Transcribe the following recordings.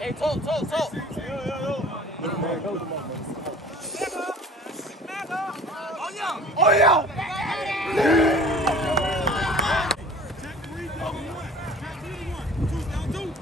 Hey, talk, talk, talk. Yo, yo, yo. Oh, yeah. Oh, yeah.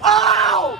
Ow!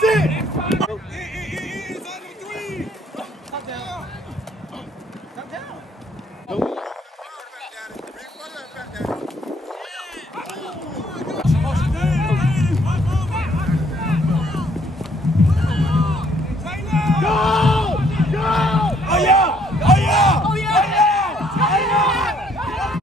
sit.